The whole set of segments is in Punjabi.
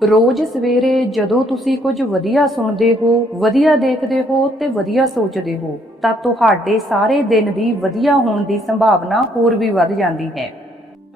ਰੋਜ਼ ਸਵੇਰੇ ਜਦੋਂ ਤੁਸੀਂ ਕੁਝ ਵਧੀਆ ਸੁਣਦੇ ਹੋ, ਵਧੀਆ ਦੇਖਦੇ ਹੋ ਤੇ ਵਧੀਆ ਸੋਚਦੇ ਹੋ, ਤਾਂ ਤੁਹਾਡੇ ਸਾਰੇ ਦਿਨ ਦੀ ਵਧੀਆ ਹੋਣ ਦੀ ਸੰਭਾਵਨਾ ਹੋਰ ਵੀ ਵੱਧ ਜਾਂਦੀ ਹੈ।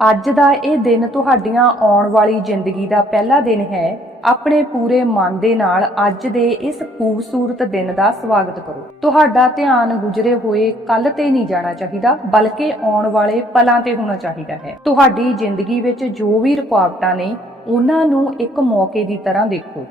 ਅੱਜ ਦਾ ਇਹ ਦਿਨ ਤੁਹਾਡੀਆਂ ਆਉਣ ਵਾਲੀ ਜ਼ਿੰਦਗੀ ਦਾ ਪਹਿਲਾ ਦਿਨ ਹੈ। ਆਪਣੇ ਪੂਰੇ ਮਨ ਦੇ ਨਾਲ ਅੱਜ ਦੇ ਇਸ ਖੂਬਸੂਰਤ ਦਿਨ ਦਾ ਸਵਾਗਤ ਕਰੋ। ਤੁਹਾਡਾ ਧਿਆਨ ਗੁਜ਼ਰੇ ਹੋਏ ਕੱਲ ਤੇ ਨਹੀਂ ਜਾਣਾ ਚਾਹੀਦਾ, ਬਲਕਿ ਆਉਣ ਵਾਲੇ ਪਲਾਂ ਤੇ ਹੋਣਾ ਚਾਹੀਦਾ ਹੈ। ਤੁਹਾਡੀ ਜ਼ਿੰਦਗੀ ਵਿੱਚ ਜੋ ਵੀ ਰੁਕਾਵਟਾਂ ਨੇ ਉਹਨਾਂ ਨੂੰ ਇੱਕ ਮੌਕੇ ਦੀ ਤਰ੍ਹਾਂ ਦੇਖੋ।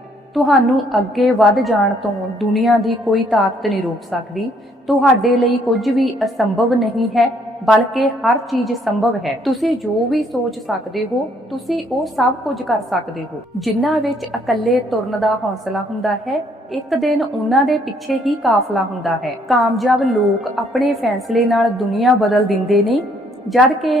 ਤੁਹਾਨੂੰ ਅੱਗੇ ਵੱਧ ਜਾਣ ਤੋਂ ਦੁਨੀਆ ਦੀ ਕੋਈ ਤਾਕਤ ਨਹੀਂ ਰੋਕ ਸਕਦੀ। ਤੁਹਾਡੇ ਲਈ ਕੁਝ ਵੀ ਅਸੰਭਵ ਨਹੀਂ ਹੈ, ਬਲਕਿ ਹਰ ਚੀਜ਼ ਸੰਭਵ ਹੈ। ਤੁਸੀਂ ਜੋ ਵੀ ਸੋਚ ਸਕਦੇ ਹੋ, ਤੁਸੀਂ ਉਹ ਸਭ ਕੁਝ ਕਰ ਸਕਦੇ ਹੋ। ਜਿਨ੍ਹਾਂ ਵਿੱਚ ਇਕੱਲੇ ਤੁਰਨ ਦਾ ਹੌਸਲਾ ਹੁੰਦਾ ਹੈ, ਇੱਕ ਦਿਨ ਉਹਨਾਂ ਦੇ ਪਿੱਛੇ ਹੀ ਕਾਫਲਾ ਹੁੰਦਾ ਹੈ। ਕਾਮਯਾਬ ਲੋਕ ਆਪਣੇ ਫੈਸਲੇ ਨਾਲ ਦੁਨੀਆ ਬਦਲ ਦਿੰਦੇ ਨੇ। ਜਦ ਕਿ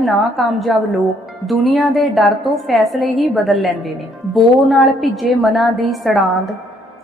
ਨਾਕਾਮਯਾਬ ਲੋਕ ਦੁਨੀਆ ਦੇ ਡਰ ਤੋਂ ਫੈਸਲੇ ਹੀ ਬਦਲ ਲੈਂਦੇ ਨੇ। ਬੋ ਨਾਲ ਭਿੱਜੇ ਮਨਾਂ ਦੀ ਸੜਾਂਦ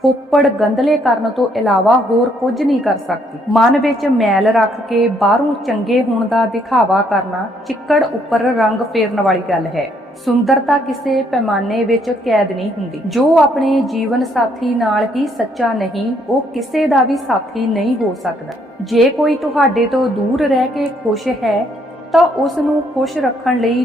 ਉੱਪੜ ਗੰਦਲੇ ਕਰਨ ਤੋਂ ਇਲਾਵਾ ਹੋਰ ਕੁਝ ਨਹੀਂ ਕਰ ਸਕਦੀ। ਮਨ ਵਿੱਚ ਮੈਲ ਰੱਖ ਕੇ ਬਾਹਰੋਂ ਚੰਗੇ ਹੋਣ ਦਾ ਦਿਖਾਵਾ ਕਰਨਾ ਚਿੱਕੜ ਉੱਪਰ ਰੰਗ ਫੇਰਨ ਵਾਲੀ ਗੱਲ ਹੈ। ਸੁੰਦਰਤਾ ਕਿਸੇ ਪੈਮਾਨੇ ਵਿੱਚ ਕੈਦ ਨਹੀਂ ਹੁੰਦੀ। ਜੋ ਆਪਣੇ ਜੀਵਨ ਸਾਥੀ ਨਾਲ ਹੀ ਸੱਚਾ ਨਹੀਂ, ਉਹ ਕਿਸੇ ਦਾ ਵੀ ਸਾਥੀ ਨਹੀਂ ਹੋ ਸਕਦਾ। ਜੇ ਕੋਈ ਤੁਹਾਡੇ ਤੋਂ ਦੂਰ ਰਹਿ ਕੇ ਖੁਸ਼ ਹੈ ਤਾਂ ਉਸ ਨੂੰ ਖੁਸ਼ ਰੱਖਣ ਲਈ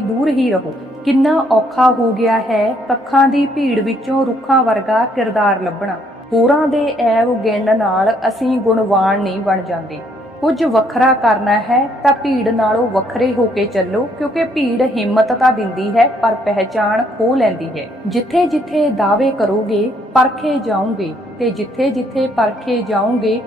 ਦੂਰ ਹੀ ਰਹੋ। ਕਿੰਨਾ ਔਖਾ ਹੋ ਗਿਆ ਹੈ ਪੱਖਾਂ ਦੀ ਭੀੜ ਵਿੱਚੋਂ ਰੁੱਖਾਂ ਵਰਗਾ ਕਿਰਦਾਰ ਲੱਭਣਾ। ਹੋਰਾਂ ਦੇ ਐਵ ਗਿਣ ਨਾਲ ਅਸੀਂ ਗੁਣਵਾਨ ਨਹੀਂ ਬਣ ਜਾਂਦੇ। ਕੁਝ ਵੱਖਰਾ ਕਰਨਾ ਹੈ ਤਾਂ ਭੀੜ ਨਾਲੋਂ ਵੱਖਰੇ ਹੋ ਕੇ ਚੱਲੋ, ਕਿਉਂਕਿ ਭੀੜ ਹਿੰਮਤ ਤਾਂ ਦਿੰਦੀ ਹੈ, ਪਰ ਪਹਿਚਾਣ ਖੋ ਲੈਂਦੀ ਹੈ। ਜਿੱਥੇ ਜਿੱਥੇ ਦਾਅਵੇ ਕਰੋਗੇ, ਪਰਖੇ ਜਾਓਗੇ ਤੇ ਜਿੱਥੇ ਜਿੱਥੇ ਪਰਖੇ ਜਾਓਗੇ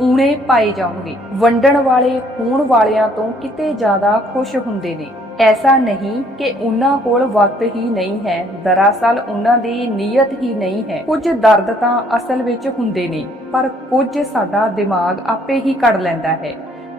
ਊਣੇ ਪਾਏ ਜਾਓਗੇ ਵੰਡਣ ਵਾਲੇ, ਖੂਨ ਵਾਲਿਆਂ ਤੋਂ ਕਿਤੇ ਜ਼ਿਆਦਾ ਖੁਸ਼ ਹੁੰਦੇ ਨੇ। ਐਸਾ ਨਹੀਂ ਕਿ ਉਹਨਾਂ ਕੋਲ ਵਕਤ ਹੀ ਨਹੀਂ ਹੈ। ਦਰਅਸਲ ਉਹਨਾਂ ਦੀ ਨੀਅਤ ਹੀ ਨਹੀਂ ਹੈ। ਕੁਝ ਦਰਦ ਤਾਂ ਅਸਲ ਵਿੱਚ ਹੁੰਦੇ ਨੇ, ਪਰ ਕੁਝ ਸਾਡਾ ਦਿਮਾਗ ਆਪੇ ਹੀ ਕੱਢ ਲੈਂਦਾ ਹੈ।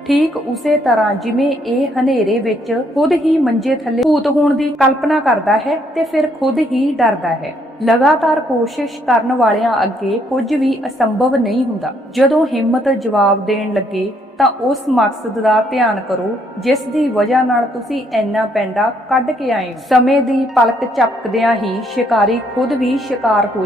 ਠੀਕ ਉਸੇ ਤਰ੍ਹਾਂ ਜਿਵੇਂ ਇਹ ਹਨੇਰੇ ਵਿੱਚ ਖੁਦ ਹੀ ਮੰਜੇ ਥੱਲੇ ਭੂਤ ਹੋਣ ਦੀ ਕਲਪਨਾ ਕਰਦਾ ਹੈ ਤੇ ਫਿਰ ਖੁਦ ਹੀ ਡਰਦਾ ਹੈ। ਲਗਾਤਾਰ ਕੋਸ਼ਿਸ਼ ਕਰਨ ਵਾਲਿਆਂ ਅੱਗੇ ਕੁਝ ਵੀ ਅਸੰਭਵ ਨਹੀਂ ਹੁੰਦਾ। ਜਦੋਂ ਹਿੰਮਤ ਜਵਾਬ ਦੇਣ ਲੱਗੇ ਤਾਂ ਉਸ ਮਕਸਦ ਦਾ ਧਿਆਨ ਕਰੋ, ਜਿਸ ਦੀ ਵਜ੍ਹਾ ਨਾਲ ਤੁਸੀਂ ਇੰਨਾ ਪੈਂਡਾ ਕੱਢ ਕੇ ਆਏ ਹੋ। ਸਮੇਂ ਦੀ ਪਲਕ ਝਪਕਦਿਆਂ ਹੀ ਸ਼ਿਕਾਰੀ ਖੁਦ ਵੀ ਸ਼ਿਕਾਰ ਹੋ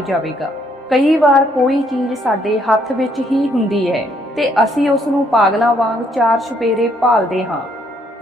ਜਾਵੇਗਾ। ਕਈ ਵਾਰ ਕੋਈ ਚੀਜ਼ ਸਾਡੇ ਹੱਥ ਵਿੱਚ ਹੀ ਹੁੰਦੀ ਹੈ। ਤੇ ਅਸੀਂ ਉਸ ਨੂੰ ਪਾਗਲਾਂ ਵਾਂਗ ਚਾਰ ਛਪੇਰੇ ਭਾਲਦੇ ਹਾਂ।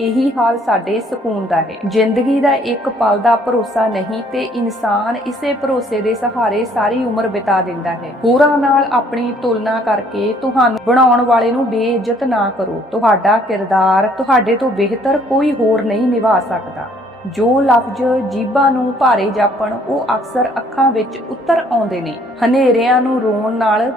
ਇਹੀ ਹਾਲ ਸਾਡੇ ਸਕੂਨ ਦਾ ਹੈ। ਜ਼ਿੰਦਗੀ ਦਾ ਇੱਕ ਪਲ ਦਾ ਭਰੋਸਾ ਨਹੀਂ ਤੇ ਇਨਸਾਨ ਇਸੇ ਭਰੋਸੇ ਦੇ ਸਹਾਰੇ ਸਾਰੀ ਉਮਰ ਬਿਤਾ ਦਿੰਦਾ ਹੈ। ਹੋਰਾਂ ਨਾਲ ਆਪਣੀ ਤੁਲਨਾ ਕਰਕੇ ਤੁਹਾਨੂੰ ਬਣਾਉਣ ਵਾਲੇ ਨੂੰ ਬੇਇੱਜ਼ਤ ਨਾ ਕਰੋ। ਤੁਹਾਡਾ ਕਿਰਦਾਰ ਤੁਹਾਡੇ ਤੋਂ ਬਿਹਤਰ ਕੋਈ ਹੋਰ ਨਹੀਂ ਨਿਭਾ ਸਕਦਾ। ਜੋ ਲਫ਼ਜ਼ ਜੀਬਾਂ ਨੂੰ ਭਾਰੇ ਜਾਪਣ, ਉਹ ਅਕਸਰ ਅੱਖਾਂ ਵਿੱਚ ਉਤਰ ਆਉਂਦੇ ਨੇ। ਹਨੇਰਿਆਂ ਨੂੰ ਰੋਣ ਨਾਲ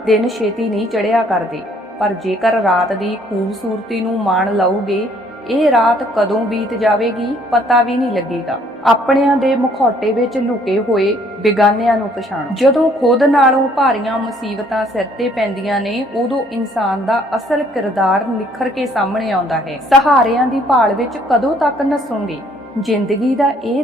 ਦਿਨ ਛੇਤੀ ਨਹੀਂ ਚੜਿਆ ਕਰਦੇ। ਪਰ ਜੇਕਰ ਰਾਤ ਦੀ ਖੂਬਸੂਰਤੀ ਨੂੰ ਮਾਣ ਲਓਗੇ, ਇਹ ਰਾਤ ਕਦੋਂ ਬੀਤ ਜਾਵੇਗੀ ਪਤਾ ਵੀ ਨਹੀਂ ਲੱਗੇਗਾ। ਆਪਣਿਆਂ ਦੇ ਮੁਖੌਟੇ ਵਿੱਚ ਲੁਕੇ ਹੋਏ ਬੇਗਾਨਿਆਂ ਨੂੰ ਪਛਾਣੋ। ਜਦੋਂ ਖੁਦ ਨਾਲੋਂ ਭਾਰੀਆਂ ਮੁਸੀਬਤਾਂ ਸਿਰ ਤੇ ਪੈਂਦੀਆਂ ਨੇ, ਉਦੋਂ ਇਨਸਾਨ ਦਾ ਅਸਲ ਕਿਰਦਾਰ ਨਿਖਰ ਕੇ ਸਾਹਮਣੇ ਆਉਂਦਾ ਹੈ। ਸਹਾਰਿਆਂ ਦੀ ਭਾਲ ਵਿੱਚ ਕਦੋਂ ਤੱਕ ਨਸੋਂਗੇ? ਜ਼ਿੰਦਗੀ ਦਾ ਇਹ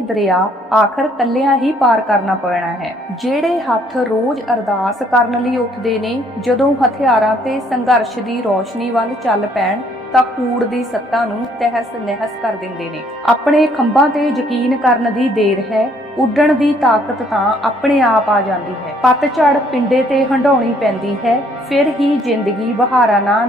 ਦਰਿਆ ਆਖਰ ਕੱਲਿਆਂ ਹੀ ਪਾਰ ਕਰਨਾ ਪੈਣਾ ਹੈ। ਜਿਹੜੇ ਹੱਥ ਰੋਜ਼ ਅਰਦਾਸ ਕਰਨ ਲਈ ਉੱਠਦੇ ਨੇ, ਜਦੋਂ ਹਥਿਆਰਾਂ ਤੇ ਸੰਘਰਸ਼ ਦੀ ਰੋਸ਼ਨੀ ਵੱਲ ਚੱਲ ਪੈਣ, ਤਾਂ ਕੂੜ ਦੀ ਸੱਤਾ ਨੂੰ ਤਹਿਸ ਨਹਿਸ ਕਰ ਦਿੰਦੇ ਨੇ। ਆਪਣੇ ਖੰਭਾਂ ਤੇ ਯਕੀਨ ਕਰਨ ਦੀ ਦੇਰ ਹੈ, ਉੱਡਣ ਦੀ ਤਾਕਤ ਤਾਂ ਆਪਣੇ ਆਪ ਆ ਜਾਂਦੀ ਹੈ। ਪਤਝੜ ਪਿੰਡੇ ਤੇ ਹੰਡਾਉਣੀ ਪੈਂਦੀ ਹੈ, ਫਿਰ ਹੀ ਜ਼ਿੰਦਗੀ ਬਹਾਰਾਂ ਨਾਲ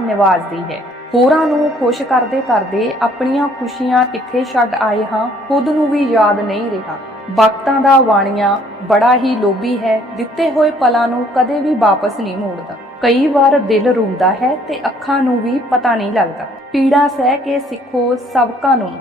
ਨਿਵਾਜਦੀ ਹੈ। ਹੋਰਾਂ ਨੂੰ ਖੁਸ਼ ਕਰਦੇ ਕਰਦੇ ਆਪਣੀਆਂ ਖੁਸ਼ੀਆਂ ਕਿੱਥੇ ਛੱਡ ਆਏ ਹਾਂ, ਖੁਦ ਨੂੰ ਵੀ ਯਾਦ ਨਹੀਂ ਰਿਹਾ। ਵਕਤਾਂ ਦਾ ਵਾਣੀਆਂ ਬੜਾ ਹੀ ਲੋਭੀ ਹੈ, ਦਿੱਤੇ ਹੋਏ ਪਲਾਂ ਨੂੰ ਕਦੇ ਵੀ ਵਾਪਸ ਨਹੀਂ ਮੋੜਦਾ। ਕਈ ਵਾਰ ਦਿਲ ਰੋਂਦਾ ਹੈ ਤੇ ਅੱਖਾਂ ਨੂੰ ਵੀ ਪਤਾ ਨਹੀਂ ਲੱਗਦਾ। ਪੀੜਾ ਸਹਿ ਕੇ ਸਿੱਖੋ ਸਬਕਾਂ ਨੂੰ।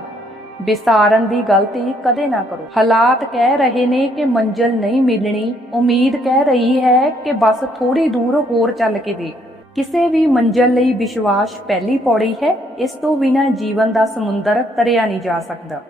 ਵਿਸਾਰਨ ਦੀ ਗਲਤੀ ਕਦੇ ਨਾ ਕਰੋ। ਹਾਲਾਤ ਕਹਿ ਰਹੇ ਨੇ ਕਿ ਮੰਜ਼ਲ ਨਹੀਂ ਮਿਲਣੀ। ਉਮੀਦ ਕਹਿ ਰਹੀ ਹੈ ਕਿ ਬਸ ਥੋੜੀ ਦੂਰ ਹੋਰ ਚੱਲ ਕੇ ਦੇ ਕਿਸੇ ਵੀ ਮੰਜ਼ਲ ਲਈ ਵਿਸ਼ਵਾਸ ਪਹਿਲੀ ਪੌੜੀ ਹੈ, ਇਸ ਤੋਂ ਬਿਨਾਂ ਜੀਵਨ ਦਾ ਸਮੁੰਦਰ ਤਰਿਆ ਨਹੀਂ ਜਾ ਸਕਦਾ।